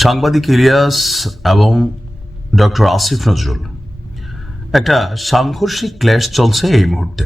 সাংবাদিক ইলিয়াস এবং ডক্টর আসিফ নজরুল। একটা সাংঘর্ষিক ক্ল্যাশ চলছে এই মুহূর্তে।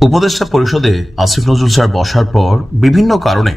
উপদেষ্টা পরিষদে আসিফ নজরুল স্যার বসার পর বিভিন্ন কারণে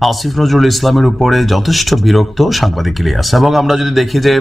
আসিফ নজরুল ইসলামের উপরে যথেষ্ট বিরক্ত সাংবাদিক ইলিয়াস। এবং আমরা যদি দেখি যে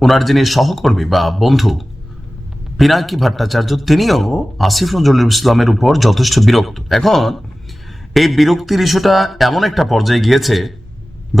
ওনার যিনি সহকর্মী বা বন্ধু পিনাকি ভট্টাচার্য, তিনিও আসিফ নজরুল ইসলামের উপর যথেষ্ট বিরক্ত। এখন এই বিরক্তির ইস্যুটা এমন একটা পর্যায়ে গিয়েছে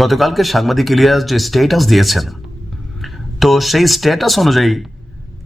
গতকালকে সাংবাদিক ইলিয়াস যে স্টেটাস দিয়েছেন, তো সেই স্ট্যাটাস অনুযায়ী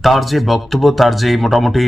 তার যে বক্তব্য, তার যে মোটামুটি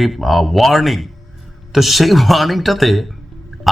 ওয়ার্নিং তো সেই ওয়ার্নিংটাতে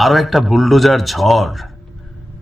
আরও একটা বুলডোজার ঝড়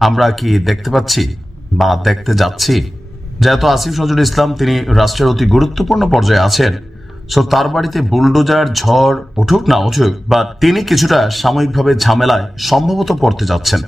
আমরা কি দেখতে পাচ্ছি বা দেখতে যাচ্ছি? যেহেতু আসিফ নজরুল ইসলাম তিনি রাষ্ট্রের অতি গুরুত্বপূর্ণ পর্যায়ে আছেন সো তার বাড়িতে বুলডোজার ঝড় উঠুক না উঠুক, বা তিনি কিছুটা সাময়িকভাবে ঝামেলায় সম্ভবত পড়তে যাচ্ছেন।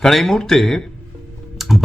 কারণ এই মুহূর্তে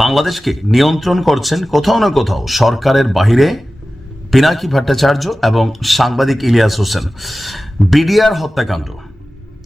বাংলাদেশকে নিয়ন্ত্রণ করছেন কোথাও না কোথাও সরকারের বাহিরে পিনাকি ভট্টাচার্য এবং সাংবাদিক ইলিয়াস হোসেন। বিডিআর হত্যাকাণ্ড।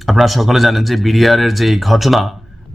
আপনারা সকলে জানেন যে বিডিআর এর যে ঘটনা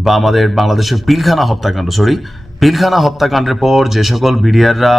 বা আমাদের বাংলাদেশের পিলখানা হত্যাকাণ্ড সরি পিলখানা হত্যাকাণ্ডের পর যে সকল বিডিআররা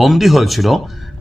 বন্দী হয়েছিল,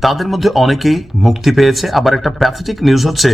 তাদের মধ্যে অনেকেই মুক্তি পেয়েছে। আবার একটা প্যাথেটিক নিউজ হচ্ছে,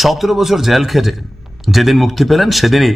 সতেরো বছর জেল খেটে যেদিন মুক্তি পেলেন, সেদিনই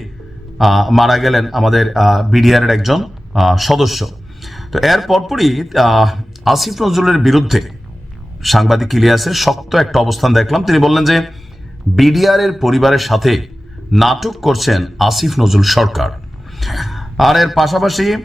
মারা গেলেন আমাদের বিডিআর এর একজন সদস্য। তো এর পরপরই আসিফ নজরুলের বিরুদ্ধে সাংবাদিক ইলিয়াসের শক্ত একটা অবস্থান দেখলাম। তিনি বললেন যে বিডিআর এর পরিবারের সাথে নাটক করছেন আসিফ নজরুল সরকার। আর এর পাশাপাশি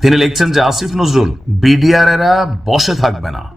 তিনি লিখছেন যে, আসিফ নজরুল বিডিআর এরা বসে থাকবে না।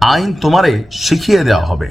আইন তোমারে শিখিয়ে দেওয়া হবে।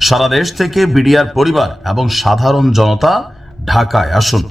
সারা দেশ থেকে বিডিআর পরিবার এবং সাধারণ জনতা ঢাকায় আসুন।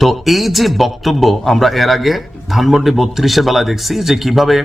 তো এই যে বক্তব্য আমরা এর আগে ধানমন্ডি বত্রিশের বেলায় দেখছি যে কীভাবে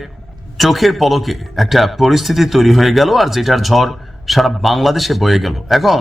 চোখের পলকে একটা পরিস্থিতি তৈরি হয়ে গেল আর যেটার ঝড় সারা বাংলাদেশে বয়ে গেল। এখন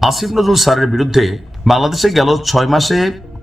আসিফ নজরুল স্যারের বিরুদ্ধে বাংলাদেশে গেল ছয় মাসে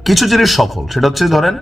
কিছু জিনিস সফল। সেটা হচ্ছে ধরেন,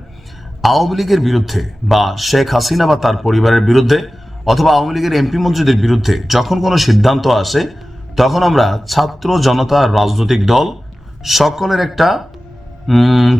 আওয়ামী লীগের বিরুদ্ধে বা শেখ হাসিনা বা তার পরিবারের বিরুদ্ধে অথবা আওয়ামী লীগের এমপি মন্ত্রীদের বিরুদ্ধে যখন কোনো সিদ্ধান্ত আসে, তখন আমরা ছাত্র জনতা রাজনৈতিক দল সকলের একটা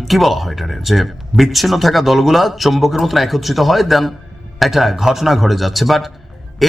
কি বলা হয় এটারে? যে বিচ্ছিন্ন থাকা দলগুলা চম্বকের মতন একত্রিত হয় দেন একটা ঘটনা ঘটে যাচ্ছে। বাট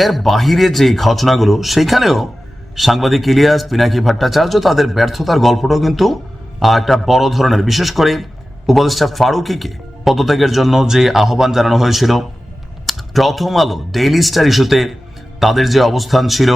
এর বাহিরে যে ঘটনাগুলো, সেইখানেও সাংবাদিক ইলিয়াস, পিনাকি ভট্টাচার্য তাদের ব্যর্থতার গল্পটাও কিন্তু একটা বড় ধরনের। বিশেষ করে উপদেষ্টা ফারুকিকে পদত্যাগের জন্য যে আহ্বান জানানো হয়েছিল, প্রথম আলো ডেইলি স্টার ইস্যুতে তাদের যে অবস্থান ছিল,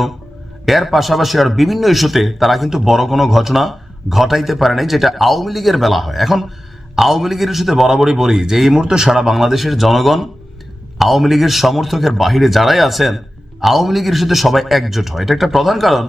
এর পাশাপাশি আর বিভিন্ন ইস্যুতে তারা কিন্তু বড় কোনো ঘটনা ঘটাইতে পারে নাই, যেটা আওয়ামী লীগের বেলা হয়। এখন আওয়ামী লীগের ইস্যুতে বরাবরই বলি যে, এই মুহূর্তে সারা বাংলাদেশের জনগণ, আওয়ামী লীগের সমর্থকের বাহিরে যারাই আছেন, আওয়ামী লীগের ইস্যুতে সবাই একজোট হয়। এটা একটা প্রধান কারণ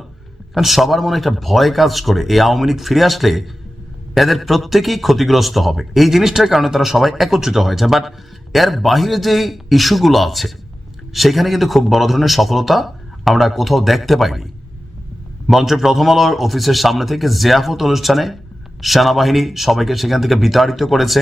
কারণ সবার মনে একটা ভয় কাজ করে এই আওয়ামী লীগ ফিরে আসলে এদের প্রত্যেকেই ক্ষতিগ্রস্ত হবে। এই জিনিসটার কারণে তারা সবাই একত্রিত হয়েছে। বাট এর বাহিরে যে ইস্যুগুলো আছে, সেখানে কিন্তু খুব বড় ধরনের সফলতা আমরা কোথাও দেখতে পাইনি। মঞ্চ প্রথম আলোর অফিসের সামনে থেকে জিয়াফত অনুষ্ঠানে সেনাবাহিনী সবাইকে সেখান থেকে বিতাড়িত করেছে।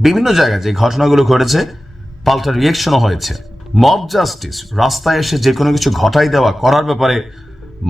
বিভিন্ন জায়গায় যে ঘটনাগুলো ঘটেছে, পাল্টা রিয়েকশনও হয়েছে। মব জাস্টিস রাস্তায় এসে যে কোনো কিছু ঘটাই দেওয়া করার ব্যাপারে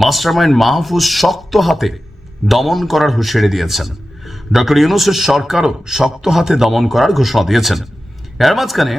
মাস্টারমাইন্ড মাহফুজ শক্ত হাতে দমন করার হুঁশিয়ারি দিয়েছেন। ডক্টর ইউনুসের সরকারও শক্ত হাতে দমন করার ঘোষণা দিয়েছেন। এর মাঝখানে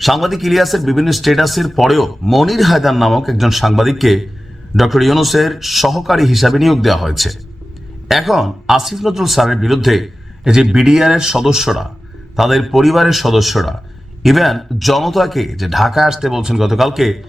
সাংবাদিক ইলিয়াসের বিভিন্ন স্টেটাসের পরেও মনির হায়দার নামক একজন সাংবাদিককে ডক্টর ইউনুসের সহকারী হিসাবে নিয়োগ দেওয়া হয়েছে। এখন আসিফ নজরুল স্যারের বিরুদ্ধে যে বিডিআর এর সদস্যরা, তাদের পরিবারের সদস্যরা, ইভেন জনতাকে যে ঢাকায় আসতে বলছেন গতকালকে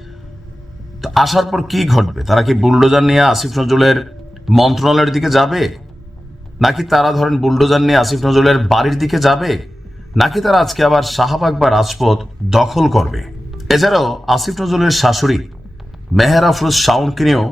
আসার পর কি ঘটবে? তারা কি বুলডোজার নিয়ে আসিফ নজরুলের মন্ত্রণালয়ের দিকে যাবে? নাকি তারা ধরেন বুলডোজার নিয়ে আসিফ নজরুলের বাড়ির দিকে যাবে? নাকি তারা আজকে আবার শাহবাগ বা রাজপথ দখল করবে? এছাড়াও আসিফ নজরুলের শাশুড়ি মেহের আফরোজ শাওনকে নিয়েও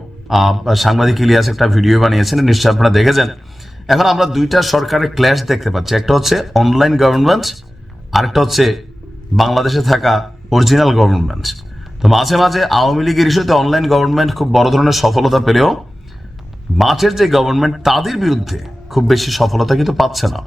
সাংবাদিক ইলিয়াস একটা ভিডিও বানিয়েছেন, নিশ্চয়ই আপনারা দেখেছেন। এখন আমরা দুইটা সরকারের ক্ল্যাশ দেখতে পাচ্ছি। একটা হচ্ছে অনলাইন গভর্নমেন্ট আরেকটা হচ্ছে বাংলাদেশে থাকা অরিজিনাল গভর্নমেন্ট তো মাঝে মাঝে আওয়ামী লীগের ইস্যুতে অনলাইন গভর্নমেন্ট খুব বড় ধরনের সফলতা পেলেও, মাঠের যে গভর্নমেন্ট তাদের বিরুদ্ধে খুব বেশি সফলতা কিন্তু পাচ্ছে না।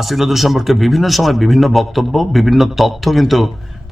আসিফ নজরুল সম্পর্কে বিভিন্ন সময় বিভিন্ন বক্তব্য, বিভিন্ন তথ্য কিন্তু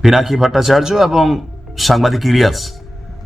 পিনাকি ভট্টাচার্য এবং সাংবাদিক ইলিয়াস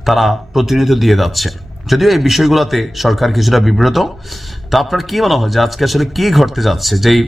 তারা প্রতিনিধিত্ব দিয়ে যাচ্ছে। যদিও এই বিষয়গুলোতে সরকার কিছুটা বিব্রত, তা আপনার কি মনে হয় যে আজকে আসলে কি ঘটতে যাচ্ছে? যেই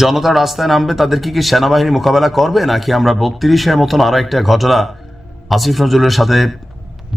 জনতা রাস্তায় নামবে, তাদের কি কি সেনাবাহিনী মোকাবেলা করবে, নাকি আমরা বত্রিশের মতন আরও একটা ঘটনা আসিফ নজরুলের সাথে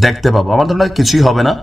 দেখতে পাবো? আমার ধারণা কিছুই হবে না।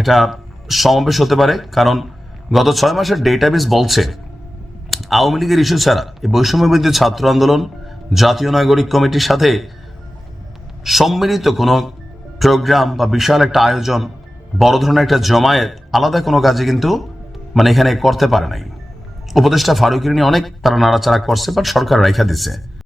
এটা সমাবেশ হতে পারে, কারণ গত ছয় মাসের ডেটাবেস বলছে, আওয়ামী লীগের ইস্যু ছাড়া এই বৈষম্যবিদ্যুৎ ছাত্র আন্দোলন জাতীয় নাগরিক কমিটির সাথে সম্মিলিত কোনো প্রোগ্রাম বা বিশাল একটা আয়োজন, বড় ধরনের একটা জমায়েত, আলাদা কোনো কাজে কিন্তু মানে এখানে করতে পারে নাই। উপদেষ্টা ফারুকের নিয়ে অনেক তারা নাড়াচাড়া করছে বাট সরকার রেখা দিছে।